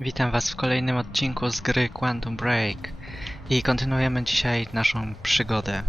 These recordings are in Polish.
Witam Was w kolejnym odcinku z gry Quantum Break i kontynuujemy dzisiaj naszą przygodę.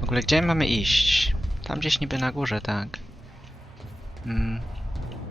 W ogóle gdzie mamy iść? Tam gdzieś niby na górze, tak. Mm.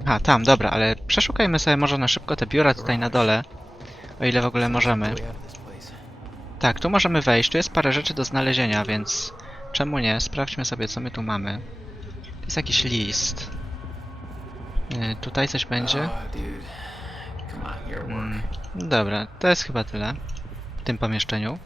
A, tam, dobra, ale przeszukajmy sobie może na szybko te biura tutaj na dole, o ile w ogóle możemy. Tak, tu możemy wejść, tu jest parę rzeczy do znalezienia, więc czemu nie? Sprawdźmy sobie co my tu mamy. Jest jakiś list. Yy, tutaj coś będzie? Mm, dobra, to jest chyba tyle w tym pomieszczeniu.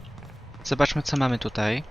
Zobaczmy co mamy tutaj.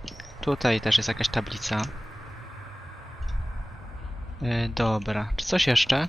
Tutaj też jest jakaś tablica. Yy, dobra, czy coś jeszcze?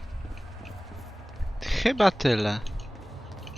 Chyba tyle.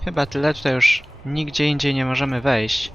Chyba tyle, tutaj już nigdzie indziej nie możemy wejść.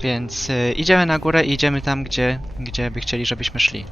Więc yy, idziemy na górę i idziemy tam, gdzie, gdzie by chcieli, żebyśmy szli.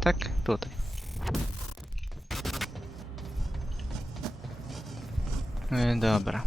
Tak, tutaj. Yy, dobra.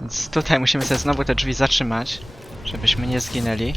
Więc tutaj musimy sobie znowu te drzwi zatrzymać, żebyśmy nie zginęli.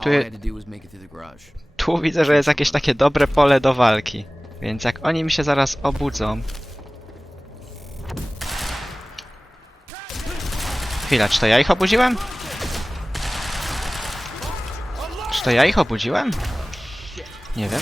Tu, je, tu widzę, że jest jakieś takie dobre pole do walki. Więc jak oni mi się zaraz obudzą... Chwila, czy to ja ich obudziłem? Czy to ja ich obudziłem? Nie wiem.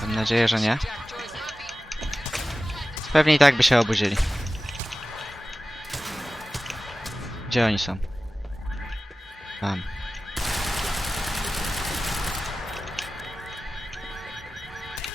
Mam nadzieję, że nie. Pewnie i tak by się obudzili. Gdzie oni są? Tam.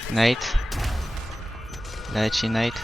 Nate. Leci Nate.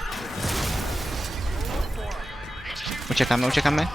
Uciekamy, uciekamy.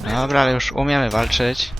Dobra, ale już umiemy walczyć.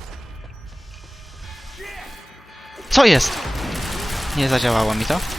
Co jest? Nie zadziałało mi to.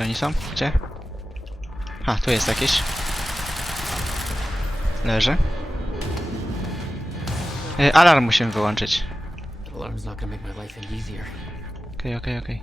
Gdzie oni są? Gdzie? A, tu jest jakiś. Leży. Y, alarm musimy wyłączyć. Alarm's not gonna make my life any easier. Okej, okej, okej.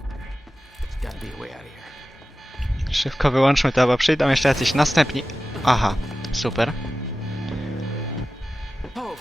There's gotta be a way out of here. Szybko wyłączmy to, bo przyjdą jeszcze jacyś następni. Aha, super. Oh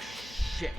shit.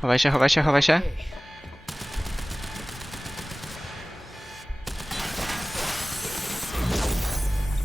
Chowaj się, chowaj się, chowaj się. Hey.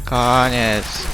Koniec.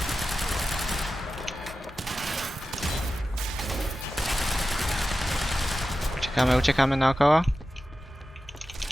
Uciekamy, uciekamy naokoło.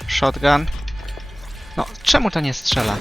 Shotgun. No, czemu to nie strzela?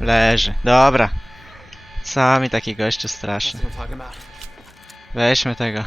Leży. Dobra. Co mi taki gościu straszny. Weźmy tego.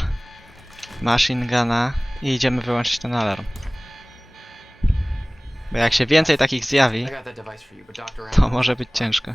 Machine guna i idziemy wyłączyć ten alarm. Bo jak się więcej takich zjawi, to może być ciężko.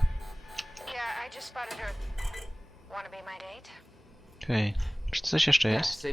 Okej. Czy coś jeszcze jest?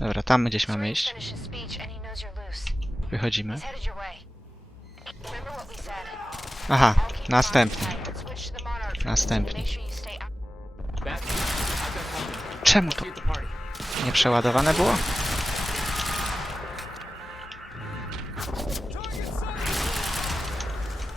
Dobra, tam gdzieś mamy iść. finish his speech and he knows you're loose. Wychodzimy.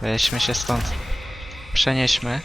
Weźmy się stąd. Przenieśmy.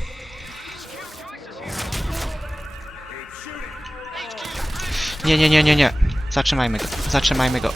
Nie, nie, nie, nie, nie. Zatrzymajmy go. Zatrzymajmy go.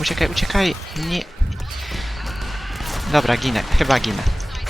Uciekaj, uciekaj. Nie. Dobra, ginę. Chyba ginę.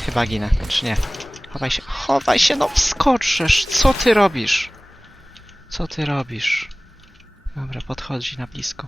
Chyba ginę. Czy nie? Chowaj się. Chowaj się, no wskoczysz. Co ty robisz? Co ty robisz? Dobra, podchodzi na blisko.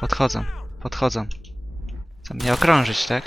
Podchodzą, podchodzą. Chcą mnie okrążyć, tak?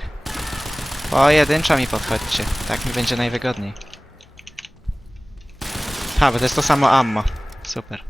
Pojedynczo mi podchodźcie. Tak mi będzie najwygodniej. Ha, bo to jest to samo ammo. Super.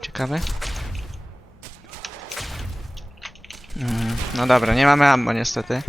Ciekawe? Mm, no dobra, nie mamy ammo niestety.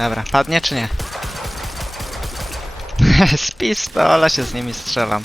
Dobra, padnie czy nie? z pistola się z nimi strzelam.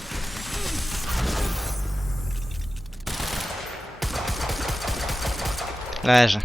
Leży.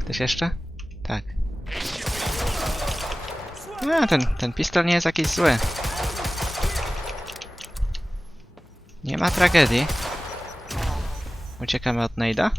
Ktoś jeszcze? Tak. No, ten, ten pistol nie jest jakiś zły. Nie ma tragedii. Uciekamy od Nejda.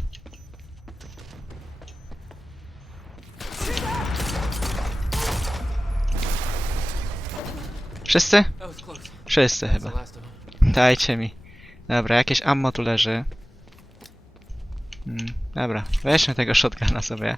Wszyscy? Wszyscy chyba. Dajcie mi. Dobra, jakieś ammo tu leży. Mm, dobra, weźmy tego shotguna sobie.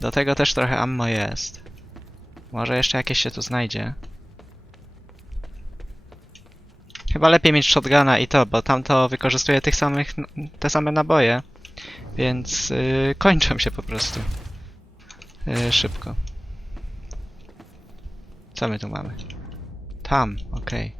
Do tego też trochę ammo jest. Może jeszcze jakieś się tu znajdzie. Chyba lepiej mieć shotguna i to, bo tamto wykorzystuje tych samych, te same naboje. Więc yy, kończą się po prostu. Yy, szybko. Co my tu mamy? Tam, okej.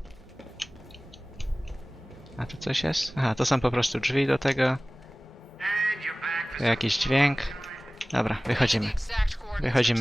A tu coś jest? Aha, to są po prostu drzwi do tego. Tu jakiś dźwięk. Dobra, wychodzimy. Wychodzimy.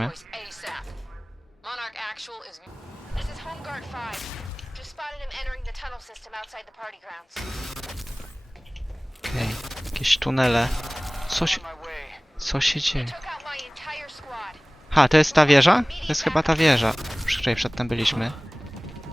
Monarch Actual is. This is Home Guard 5. Just spotted him entering the tunnel system outside the party grounds. Okej, jakieś tunele. Co się, co się dzieje? Ha, to jest ta wieża? To jest chyba ta wieża, przy której przedtem byliśmy.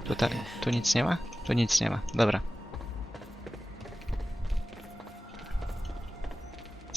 Tutaj, tu nic nie ma? Tu nic nie ma, dobra.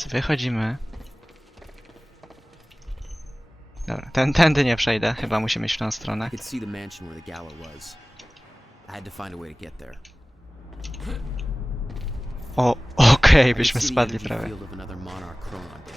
Wychodzimy. Dobra, ten, tędy nie przejdę, chyba musimy iść w tą stronę. I could see the mansion where the gala was. I had to find a way to get there. O, okej, I could byśmy see the spadli energy prawie. field of another monarch Chronon did.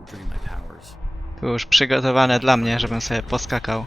It drained my powers. Tu już przygotowane dla mnie, żebym sobie poskakał.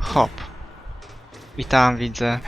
Hop. I tam widzę.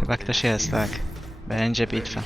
Chyba ktoś jest, tak. Będzie bitwa.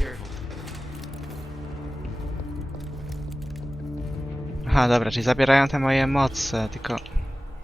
Aha, dobra, czyli zabierają te moje moce, tylko...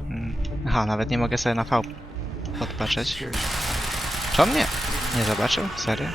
Mm, Aha, nawet nie mogę sobie na V podpatrzeć. Czy on mnie nie zobaczył? Serio?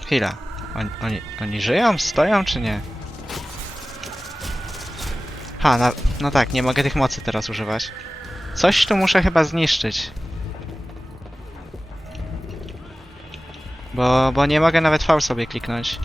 Chwila. Oni, oni, oni żyją? Stoją czy nie? Ha, na, no tak, nie mogę tych mocy teraz używać. Coś tu muszę chyba zniszczyć. Bo, bo nie mogę nawet V sobie kliknąć.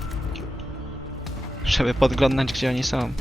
Żeby podglądać gdzie oni są.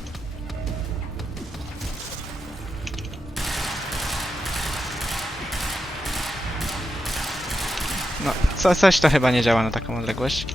No, co, coś to chyba nie działa na taką odległość.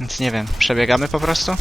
Więc nie wiem, przebiegamy po prostu?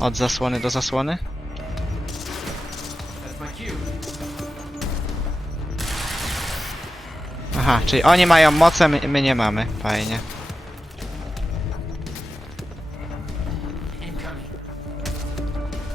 Od zasłony do zasłony? Aha, czyli oni mają moce, my, my nie mamy. Fajnie.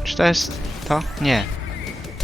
Czy to jest to? Nie.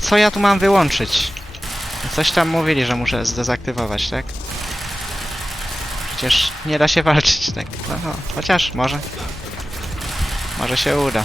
Co ja tu mam wyłączyć? Coś tam mówili, że muszę zdezaktywować, tak? Przecież nie da się walczyć, tak? No, no, chociaż może. Może się uda.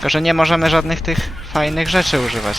Tylko, że nie możemy żadnych tych fajnych rzeczy używać.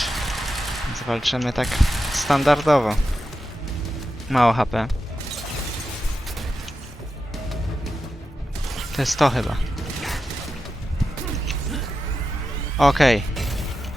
Więc walczymy tak standardowo. Mało HP. To jest to chyba. Okej.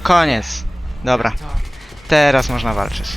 Koniec. Dobra. Teraz można walczyć.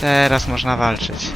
Teraz można walczyć.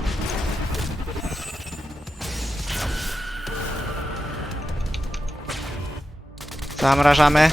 Zamrażamy.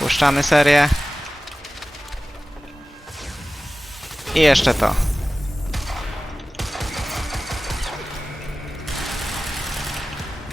Puszczamy serię. I jeszcze to.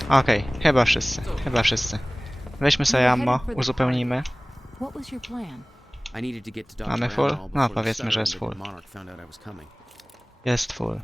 Okej, chyba wszyscy. Chyba wszyscy. Weźmy sobie ammo, uzupełnijmy. Mamy full? No, powiedzmy, że jest full. Jest full.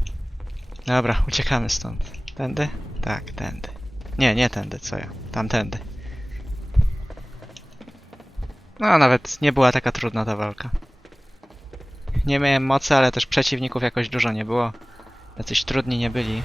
Dobra, uciekamy stąd. Tędy? Tak, tędy. Nie, nie tędy, co ja. Tamtędy. No, nawet nie była taka trudna ta walka. Nie miałem mocy, ale też przeciwników jakoś dużo nie było. Jacyś trudni nie byli,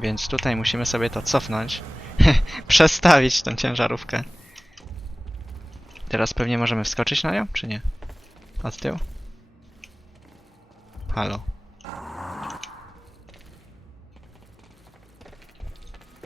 więc tutaj musimy sobie to cofnąć. Przestawić tą ciężarówkę. Teraz pewnie możemy wskoczyć na nią, czy nie? Od tyłu? Halo.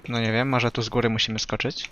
No nie wiem, może tu z góry musimy skoczyć?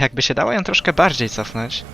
Jakby się dało ją troszkę bardziej cofnąć.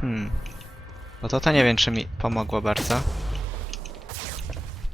Hmm. Bo to to nie wiem, czy mi pomogło bardzo.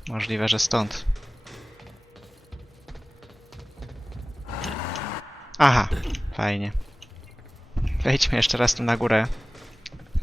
Możliwe, że stąd. Aha, fajnie. Wejdźmy jeszcze raz tu na górę.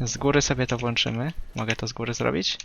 Z góry sobie to włączymy. Mogę to z góry zrobić?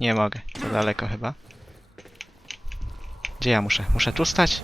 Nie mogę. To daleko chyba. Gdzie ja muszę? Muszę tu stać?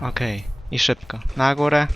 Okej. I szybko. Na górę.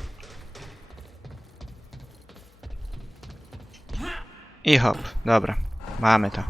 I hop. Dobra. Mamy to.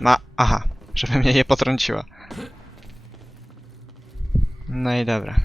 Ma... Aha. Żeby mnie nie potrąciła. No i dobra.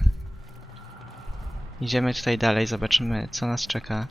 Idziemy tutaj dalej, zobaczymy co nas czeka.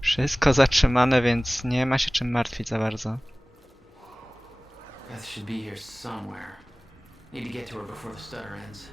Wszystko zatrzymane, więc nie ma się czym martwić za bardzo. Beth should be here somewhere. Need to get to her before the stutter ends.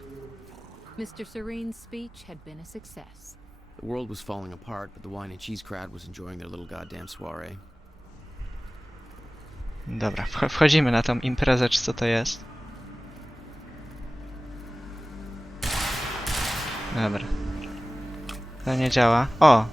Mr. Serene's speech had been a success. The world was falling apart, but the wine and cheese crowd was enjoying their little goddamn soiree. Dobra, wch wchodzimy na tą imprezę, czy co to jest. Dobra. To nie działa. O!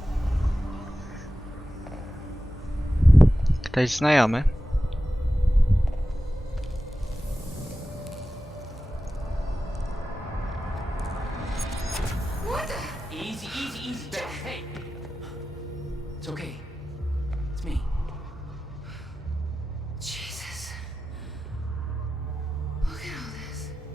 Ktoś znajomy.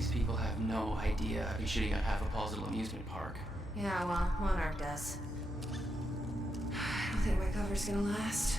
These people have no idea I've been shooting up half a Paul's little amusement park. Yeah, well, Monarch does. I don't think my cover's gonna last.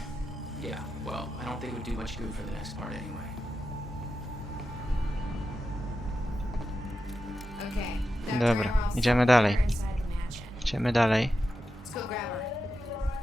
Yeah, well, I don't think it would do much good for the next part anyway. Okay. Dobra, idziemy dalej. Idziemy dalej. Let's go grab her.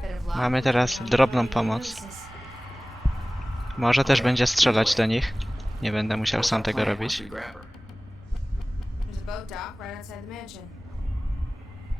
Bit of luck. Mamy teraz drobną pomoc. Może też będzie strzelać do nich. Nie będę musiał sam tego robić. grab her. Right outside the mansion.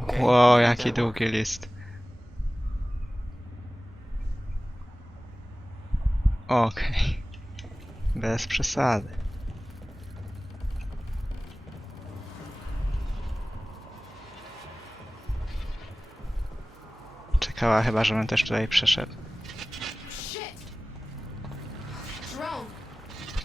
Okay, Wow, jaki długi list. Okej. Bez przesady. Czekała chyba, żebym też tutaj przeszedł.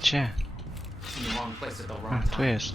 Gdzie? A, tu jest.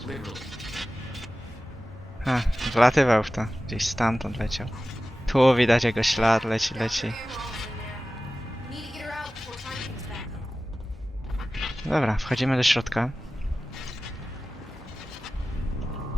Wlatywał w to. Gdzieś stamtąd leciał. Tu widać jego ślad, leci, leci. Dobra, wchodzimy do środka.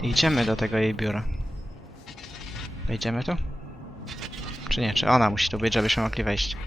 I idziemy do tego jej biura. Wejdziemy tu? Czy nie? Czy ona musi tu być, żebyśmy mogli wejść?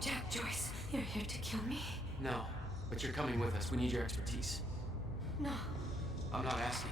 Jack Joyce. You're here to kill me? No, but you're coming with us. We need your expertise. No. I'm not asking.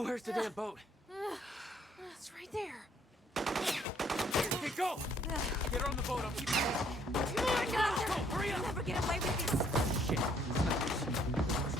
where's the damn boat? It's right there. Okay, go! Get her on the boat. I'll keep you posted. Come on, Doctor! hurry up! never get away with this. Shit.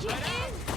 Get in!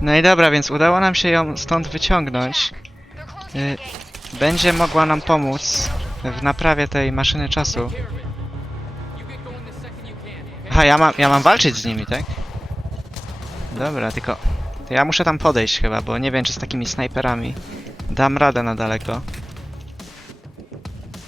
No i dobra, więc udało nam się ją stąd wyciągnąć. Y. Będzie mogła nam pomóc w naprawie tej maszyny czasu. Aha, ja mam, ja mam walczyć z nimi, tak? Dobra, tylko... To ja muszę tam podejść chyba, bo nie wiem, czy z takimi snajperami dam radę na daleko.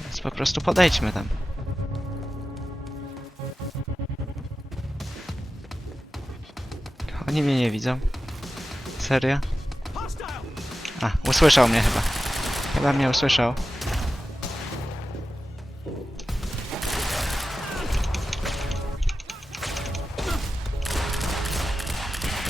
Więc po prostu podejdźmy tam. Oni mnie nie widzą. Serio? A, usłyszał mnie chyba. Chyba mnie usłyszał.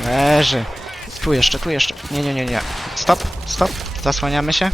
Leży. Tu jeszcze, tu jeszcze. Nie, nie, nie, nie. Stop, stop. Zasłaniamy się.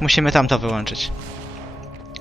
Musimy tam to wyłączyć.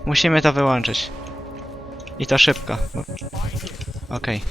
Musimy to wyłączyć. I to szybko. Okej.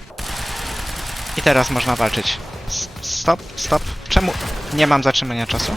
I teraz można walczyć. S- Stop, stop. Czemu nie mam zatrzymania czasu?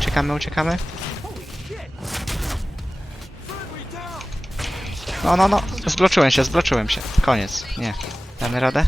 Uciekamy, uciekamy. No, no, no. Zbloczyłem się, zbloczyłem się. Koniec. Nie. Damy radę?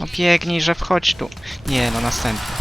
No biegnij, że wchodź tu. Nie, no następny.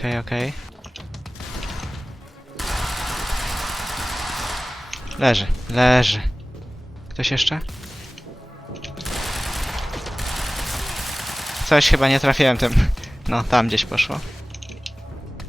Okej, okej. Leży, leży. Ktoś jeszcze? Coś chyba nie trafiłem tym. No, tam gdzieś poszło.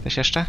Ktoś jeszcze?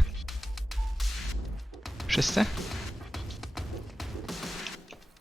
Wszyscy?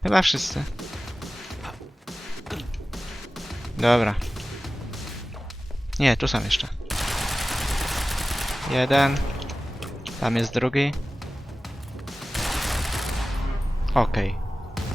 Chyba wszyscy. Dobra. Nie, tu są jeszcze. Jeden. Tam jest drugi. Okej.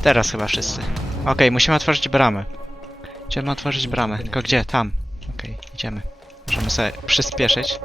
Teraz chyba wszyscy. Okej, musimy otworzyć bramę. Idziemy otworzyć bramę. Tylko gdzie? Tam. Okej, idziemy. Możemy sobie przyspieszyć.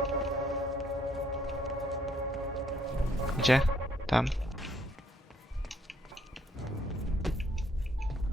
Gdzie? Tam.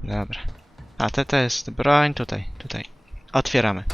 Dobra. A to to jest broń tutaj, tutaj. Otwieramy.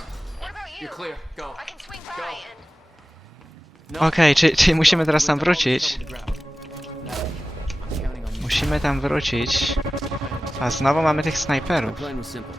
You're clear. Go. I can swing by No. Okej, czyli, czyli musimy teraz tam wrócić. Musimy tam wrócić. A znowu mamy tych My snajperów. plan was simple.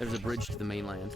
There's a bridge to the mainland.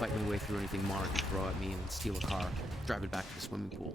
Fight my way through anything throw at me and steal a car. Drive it back to the swimming pool.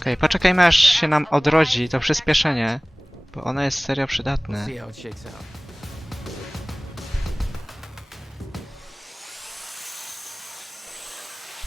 Okej, poczekajmy aż się nam odrodzi to przyspieszenie. Bo ono jest serio We'll przydatne. see how it shakes out.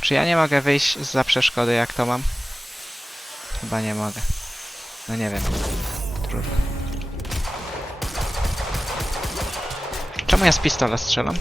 Czy ja nie mogę wyjść za przeszkody jak to mam? Chyba nie mogę. No nie wiem. Trudno. Czemu ja z pistola strzelam?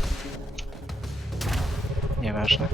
Nieważne.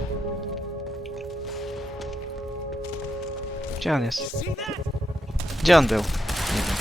Gdzie on jest? Gdzie on był? Nie wiem.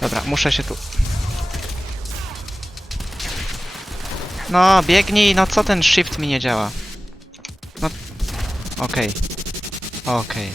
Dobra, muszę się tu No, biegnij, no co ten shift mi nie działa? No, okej. Okej.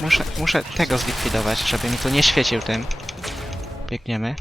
Muszę, muszę tego zlikwidować, żeby mi tu nie świecił tym. Biegniemy.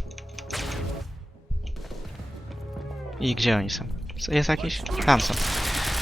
I gdzie oni są? Jest jakiś? Tam są.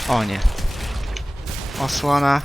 O nie. Osłona.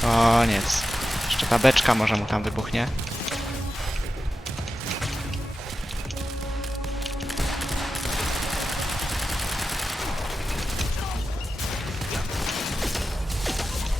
Koniec. Jeszcze ta beczka może mu tam wybuchnie.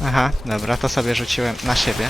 Aha, dobra, to sobie rzuciłem na siebie.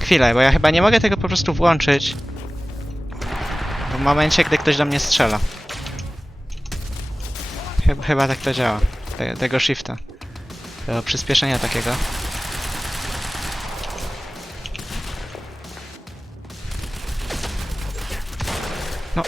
Chwilę, bo ja chyba nie mogę tego po prostu włączyć. W momencie, gdy ktoś do mnie strzela. Chyba, chyba tak to działa. Te, tego shifta. Tego przyspieszenia takiego. No.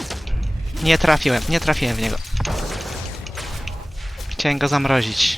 Nie trafiłem, nie trafiłem w niego. Chciałem go zamrozić.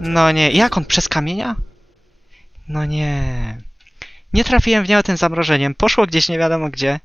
No nie, jak on przez kamienia? No nie. Nie trafiłem w niego tym zamrożeniem. Poszło gdzieś nie wiadomo gdzie.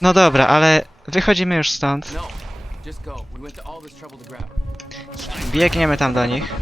No dobra, ale wychodzimy już stąd. No. Biegniemy tam do nich.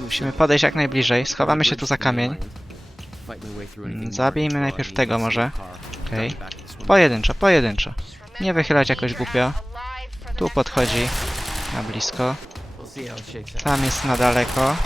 Musimy podejść jak najbliżej. Schowamy się tu za kamień. Zabijmy Mark could najpierw tego może. Okej. swimming Pojedynczo, pojedynczo. Nie wychylać jakoś głupio. Tu podchodzi. Na blisko. Tam jest na daleko.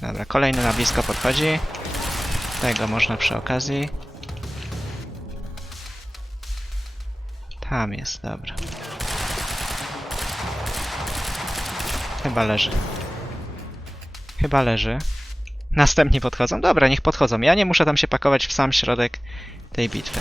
Dobra, kolejny na blisko podchodzi. Tego można przy okazji. Tam jest, dobra. Chyba leży. Chyba leży. Następni podchodzą? Dobra, niech podchodzą. Ja nie muszę tam się pakować w sam środek tej bitwy.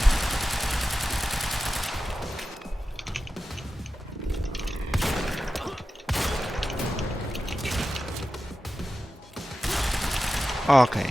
Okej.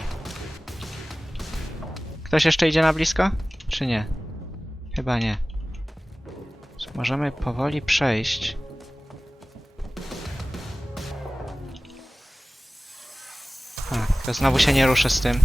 Ktoś jeszcze idzie na blisko? Czy nie? Chyba nie. Możemy powoli przejść. To znowu się nie ruszę z tym.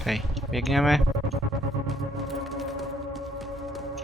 Okej, biegniemy.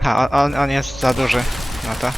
Ha, on, on jest za duży na to.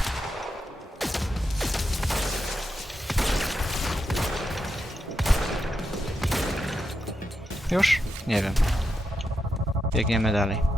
Już? Nie wiem. Biegniemy dalej.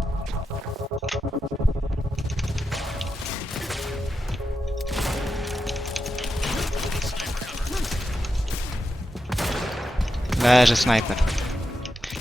Leży snajper.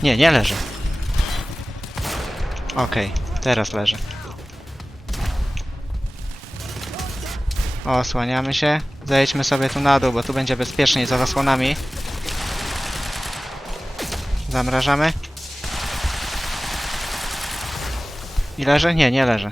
Nie, nie leży. Okej, teraz leży. Osłaniamy się. Zejdźmy sobie tu na dół, bo tu będzie bezpieczniej za zasłonami. Zamrażamy. I leży? Nie, nie leży.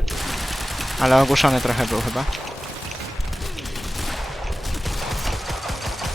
Ale ogłuszony trochę był chyba.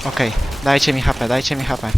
Okej, dajcie mi HP, dajcie mi HP.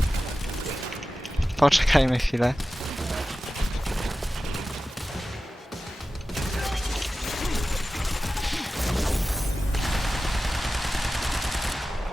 Poczekajmy chwilę.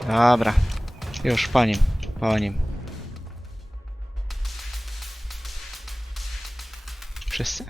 Dobra. Już po nim. Po nim. Wszyscy?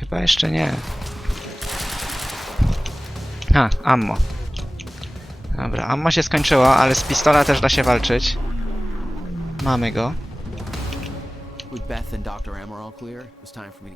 Chyba jeszcze nie. A, ammo. Dobra, ammo się skończyło, ale z pistola też da się walczyć. Mamy go.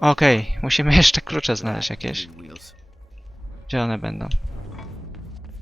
Okej, musimy jeszcze klucze znaleźć jakieś. Gdzie one będą?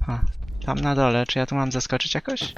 Ha, tam na dole. Czy ja tu mam zaskoczyć jakoś?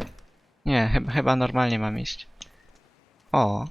Nie, chyba, chyba normalnie mam iść. O.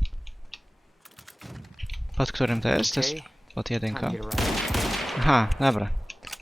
Pod którym to jest? To jest Okay, pod jedynką. Aha, dobra.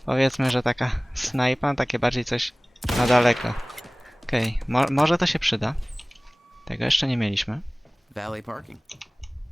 Powiedzmy, że taka snajpa, takie bardziej coś na daleko. Okej, mo może to się przyda. Tego jeszcze nie mieliśmy. Valet parking.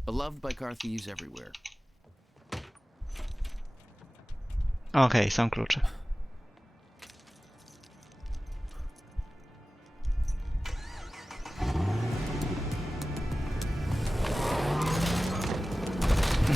Beloved by car thieves everywhere. Okej, są klucze.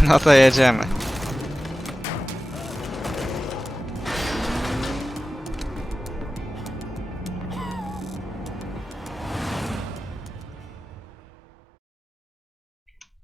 No to jedziemy.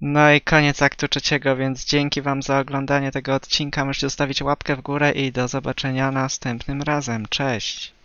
No i koniec aktu trzeciego, więc dzięki wam za oglądanie tego odcinka. Możecie zostawić łapkę w górę i do zobaczenia następnym razem. Cześć!